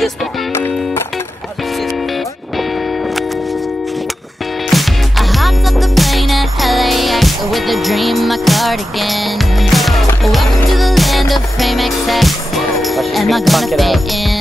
I hopped off the plane at LAX with a dream, my cardigan. Welcome to the land of fame excess. Am I gonna fit in?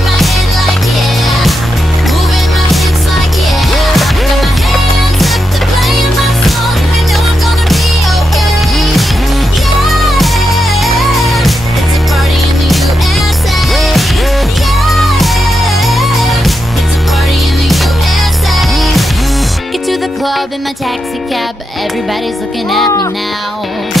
club in my taxi cab, everybody's looking at me now.